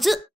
ず。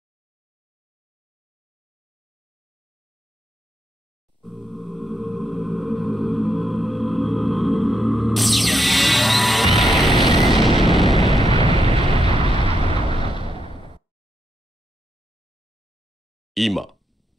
今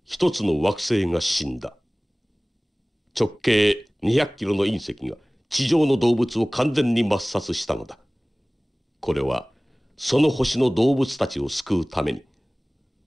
一つの惑星が死んだ直径200キロの隕石が地上の動物を完全に抹殺したのだこれはその星の動物たちを救うために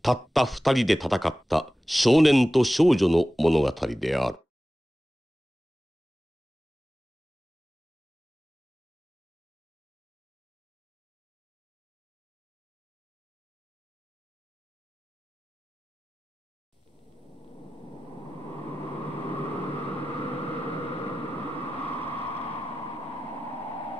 たった二人で戦った少年と少女の物語である。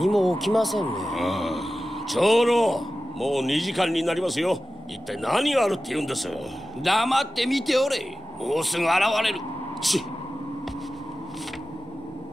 何も起きませんね。長老もう2時間になりますよ。一体何があるって言うんです？黙って見ておれ。もうすぐ現れる。ち。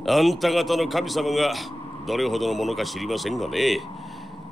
あんた方の神様がどれほどのものか知りませんがね。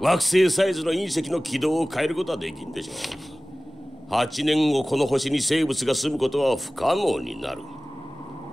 惑星サイズの隕石の軌道を変えることはできんでしょう。8年後この星に生物が住むことは不可能になる。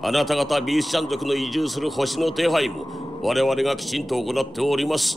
あなた方ビースチャン族の移住する星の手配も我々がきちんと行っております。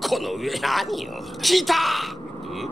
この上何よ来た！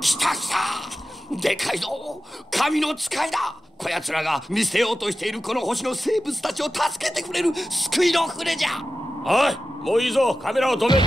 来た来た！でかいぞ！神の使いだ！こやつらが見捨てようとしているこの星の生物たちを助けてくれる救いの船じゃ！おいもういいぞ！カメラを止め！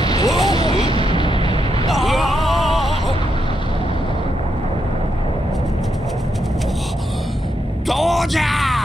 どうじゃ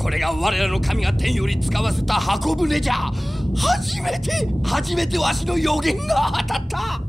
これが我らの神が天より使わせた箱舟じゃ。初めて初めてわしの予言が当たった。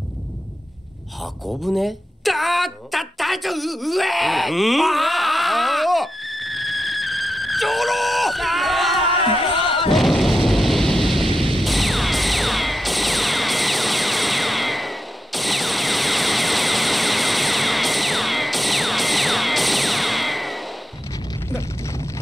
箱舟？だったったと上、うん、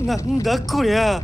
なんだこりゃ。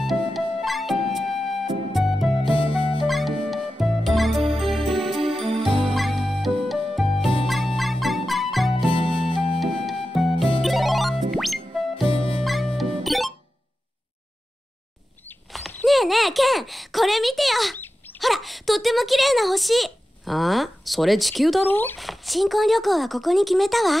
それ地球だろ？新婚旅行はここに決めたわ。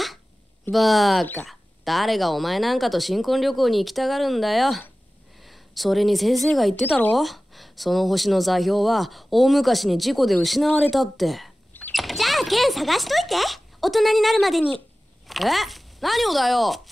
バーカ。誰がお前なんかと新婚旅行に行きたがるんだよ。それに先生が言ってたろ？その星の座標は大昔に事故で失われたって。じゃあケン探しといて。大人になるまでに。え？何をだよ？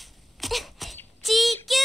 地球。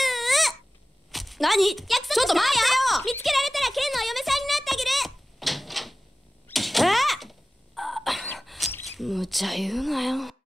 何？約束ちょっと待ってよ！見つけられたらケンのお嫁さんになってあげる無茶言うなよ。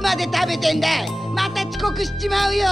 つまで食べてんだい？また遅刻しちまうよ。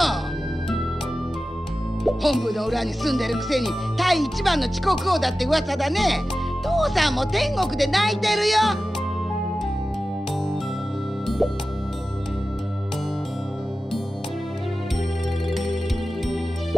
本部の裏に住んでるくせに第一番の遅刻王だって噂だね。父さんも天国で泣いてるよ。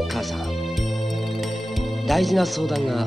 母さん大事な相談が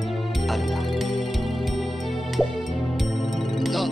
あるんな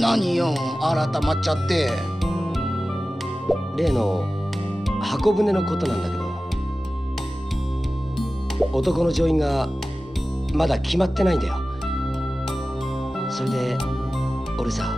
何よ改まっちゃって。だ例の箱舟のことなんだけど男の乗員がまだ決まってないんだよ。それで俺さ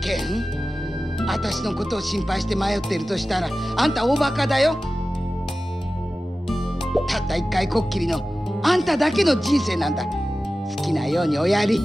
ケン私のことを心配して迷ってるとしたらあんた大バカだよ。たった一回こっきりのあんただけの人生なんだ。好きなようにおやり。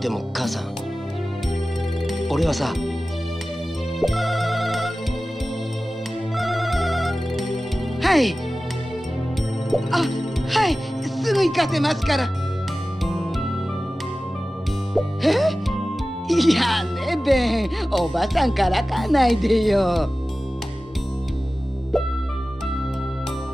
でも母さん俺はさはい。あはい。すぐ行かせますから。え？いやねベン。おばさんからかないでよ。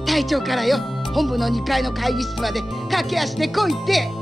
隊長からよ。本部の2階の会議室まで駆け足で来いって。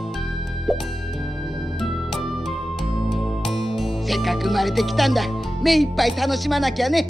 せっかく生まれてきたんだ。目いっぱい楽しまなきゃね。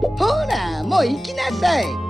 ほらもう行きなさい。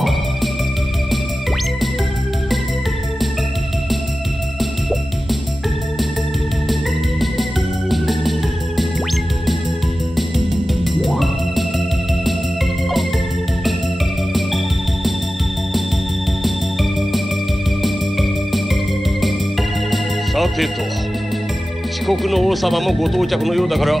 王様もご到着のようだから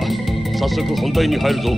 早速本題に入るぞ。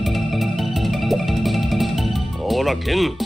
ほらケン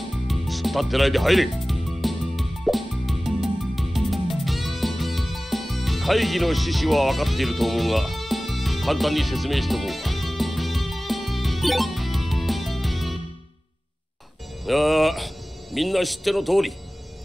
突っ立ってないで入れ。会議の趣旨は分かっていると思うが簡単に説明しておこうか。ああみんな知っての通り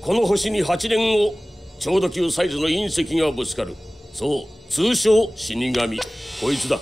この星に8年後ちょうど級サイズの隕石がぶつかる。そう通称死神。こいつだ。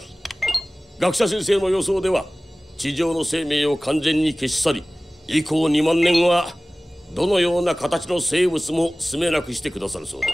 学者先生の予想では地上の生命を完全に消し去り以降2万年はどのような形の生物も住めなくしてくださるそうだ。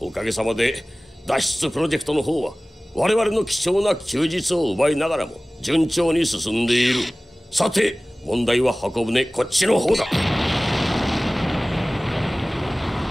おかげさまで脱出プロジェクトの方は我々の貴重な休日を奪いながらも順調に進んでいる。さて問題は箱舟こっちの方だ。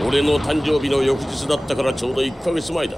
俺の誕生日の翌日だったからちょうど1ヶ月前だ。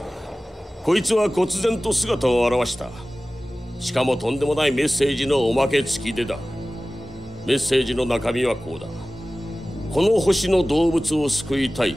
こいつは忽然と姿を現した。しかもとんでもないメッセージのおまけ付きでだ。メッセージの中身はこうだ。この星の動物を救いたい。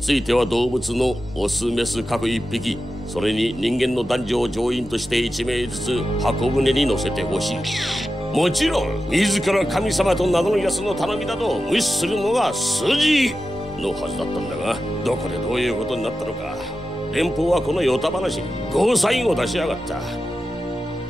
ついては動物のオスメス各1匹。それに人間の男女を乗員として1名ずつ箱舟に乗せてほしい。もちろん自ら神様と名乗る奴の頼みなど無視するのが筋のはずだったんだがどこでどういうことになったのか。連邦はこのヨタ話にゴーサインを出しやがった。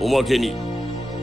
おまけに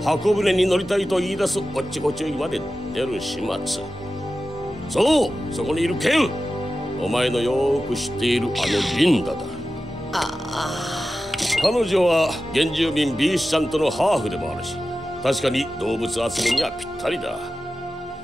箱舟に乗りたいと言い出すおっちこちまで出る始末。そうそこにいるケン。お前のよく知っているあのリンダだ彼女は原住民ビーシちゃんとのハーフでもあるし確かに動物集めにはぴったりだ。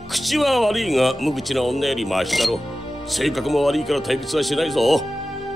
口は悪いが無口な女よりマシだろ性格も悪いから退屈はしないぞ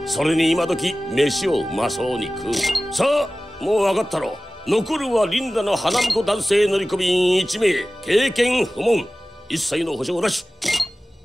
それに今時飯をうまそうに食う。さあもう分かったろ。残るはリンダの花婿男性乗組員1名経験不問。一切の保証なし。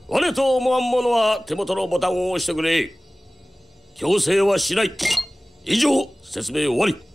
我と思わん者は手元のボタンを押してくれ。強制はしない。以上説明終わり。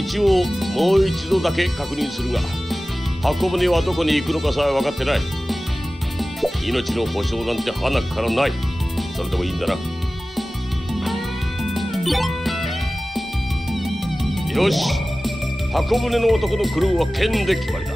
一応もう一度だけ確認するが箱舟はどこに行くのかさえ分かってない。命の保証なんて花からない。それでもいいんだな。よし。箱舟の男のクルーは剣で決まりだ。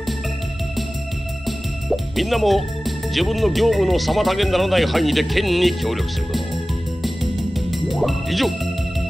みんなも自分の業務の妨げにならない範囲で剣に協力すること以上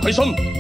解散。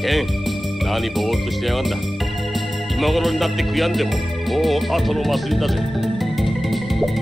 ケン何ぼーっとしてやがんだ。今頃になって悔やんでももう後の祭りだぜ。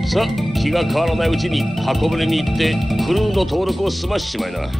さあ気が変わらないうちに箱舟に行ってクルーの登録を済ましちまいな。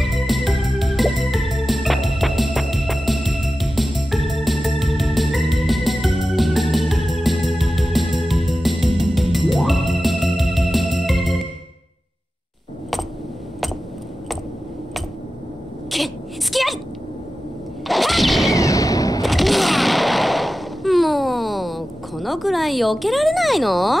の？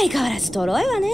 相変わらずとろいわね。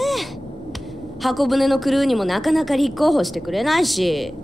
箱舟のクルーにもなかなか立候補してくれないし。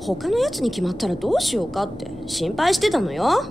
他のやつに決まったらどうしようかって心配してたのよ。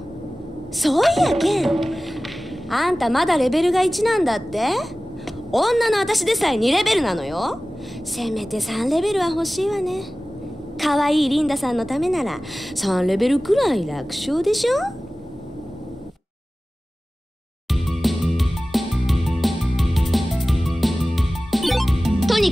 そういやケンあんたまだレベルが1なんだって？女の私でさえ2レベルなのよ。せめて3レベルは欲しいわね。可愛いリンダさんのためなら3レベルくらい楽勝でしょ？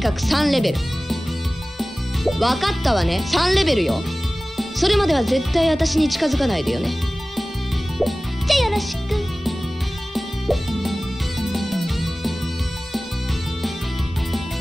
かく3レベル。分かったわね。3レベルよ。それまでは絶対私に近づかないでよね。じゃあよろしく。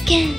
ケン。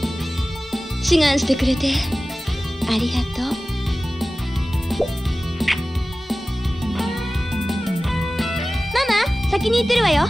志願してくれて。ありがとう。ママ先に行ってるわよ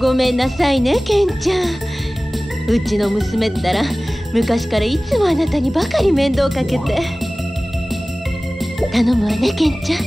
ごめんなさいねケンちゃん。うちの娘ったら昔からいつもあなたにばかり面倒かけて。頼むわねケンちゃん。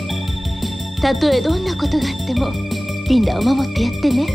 たとえどんなことがあってもリンダを守ってやってね。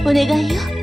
お願いよ。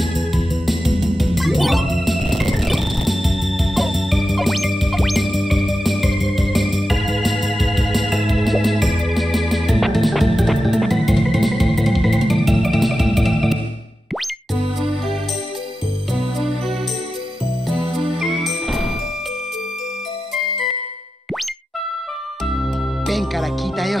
聞いたよ。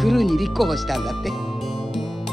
クルーに立候補したんだって。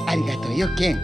ありがとうよケン。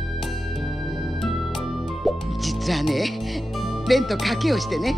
実はねベンと賭けをしてね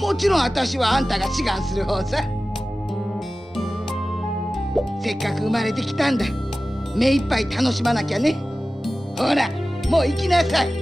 もちろん私はあんたが志願する方さ。せっかく生まれてきたんだ。目いっぱい楽しまなきゃね。ほらもう行きなさい。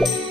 メ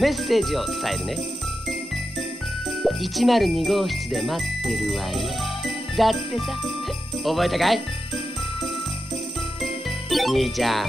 メッセージを伝えるね。102号室で待ってるわよ。だってさ。覚えたかい？兄ちゃん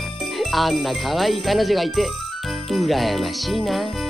あんな可愛い彼女がいて羨ましいな。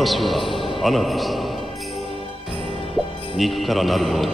私はアナです。肉からなる者と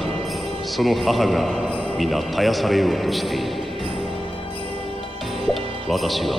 その母が皆絶やされようとしている。私は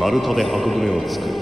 丸太で箱舟を作る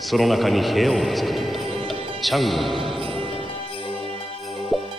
その中に部屋を作るチャングル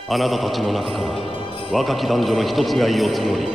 あなたたちの中から若き男女の一つ買いを募り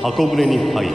箱舟に入れ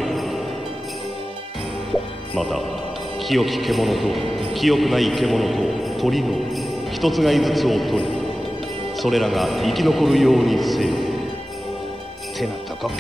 また清き獣と清くない獣と鳥の一つがいずつを取りそれらが生き残るようにせよ。ってなとこか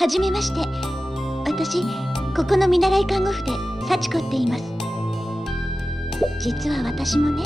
はじめまして。私ここの見習い看護婦で幸子って言います。実は私もね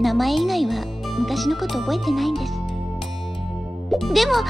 名前以外は昔のこと覚えてないんです。でも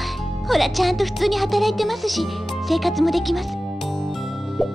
ほらちゃんと普通に働いてますし生活もできます。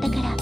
だから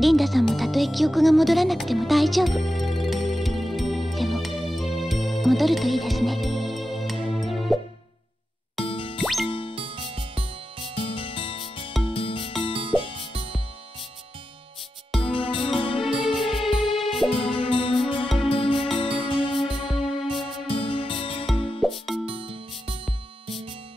リンダさんもたとえ記憶が戻らなくても大丈夫。でも戻るといいですね。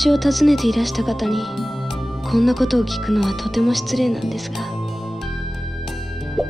私を訪ねていらした方にこんなことを聞くのはとても失礼なんですが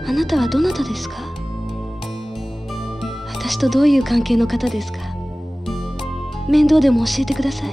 あなたはどなたですか？私とどういう関係の方ですか？面倒でも教えてください。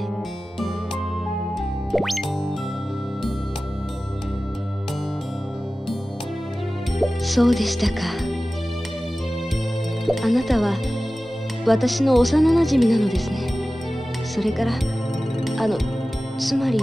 そうでしたか。あなたは私の幼なじみなのですね。それからのつまり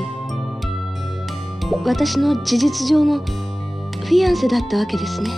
私の事実上のフィアンセだったわけですね。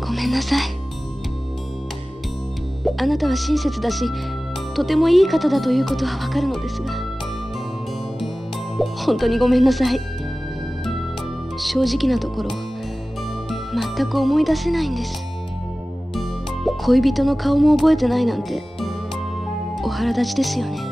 ごめんなさい。あなたは親切だしとてもいい方だということはわかるのですが。本当にごめんなさい。正直なところ全く思い出せないんです。恋人の顔も覚えてないなんてお腹立ちですよね。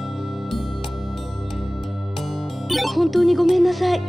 本当にごめんなさい。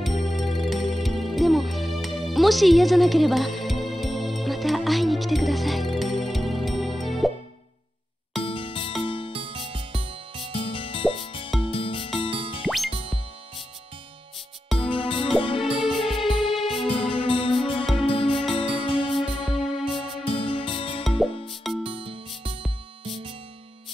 でももし嫌じゃなければまた会いに来てください。